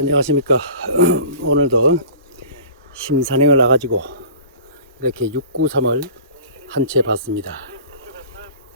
안녕하십니까. 오늘도 심산행을 나가지고 이렇게 693을 한 채 봤습니다.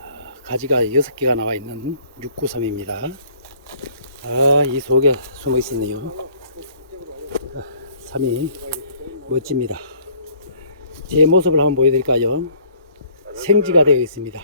아, 가지가 6개가 나와 있는 693입니다. 아, 이 속에 숨어 있었네요. 아, 삶이 멋집니다. 제 모습을 한번 보여드릴까요? 생지가 되어 있습니다.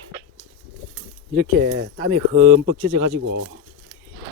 이렇게 땀이 흠뻑 젖어 가지고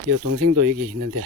이 동생도 여기 있는데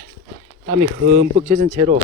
땀이 흠뻑 젖은 채로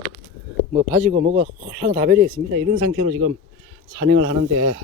뭐 바지고 뭐가 홀랑 다 베려 있습니다. 이런 상태로 지금 산행을 하는데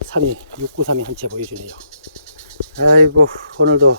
3이 693이 한 채 보여주네요. 아이고 오늘도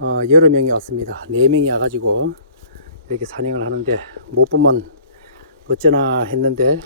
어, 여러 명이 왔습니다. 네 명이 와가지고 이렇게 산행을 하는데 못 보면 어쩌나 했는데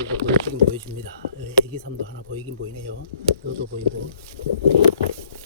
이거 보여주긴 보여줍니다. 예, 애기삼도 하나 보이긴 보이네요. 이것도 보이고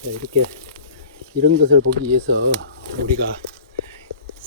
자, 이렇게 이런 것을 보기 위해서 우리가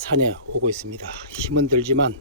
산에 오고 있습니다. 힘은 들지만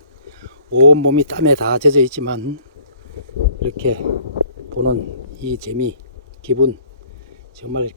온 몸이 땀에 다 젖어 있지만 이렇게 보는 이 재미, 기분 정말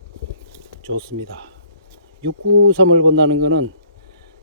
좋습니다. 693을 본다는 것은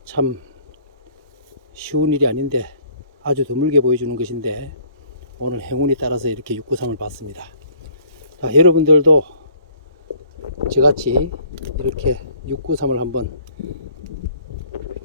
참 쉬운 일이 아닌데 아주 드물게 보여주는 것인데 오늘 행운이 따라서 이렇게 693을 봤습니다. 자, 여러분들도 저같이 이렇게 693을 한번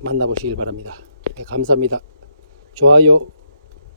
만나보시길 바랍니다. 네, 감사합니다. 좋아요,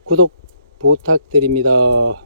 구독 부탁드립니다.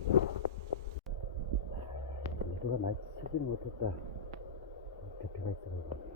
누가 많이 치지는 못했다. 대표가 있어가지고.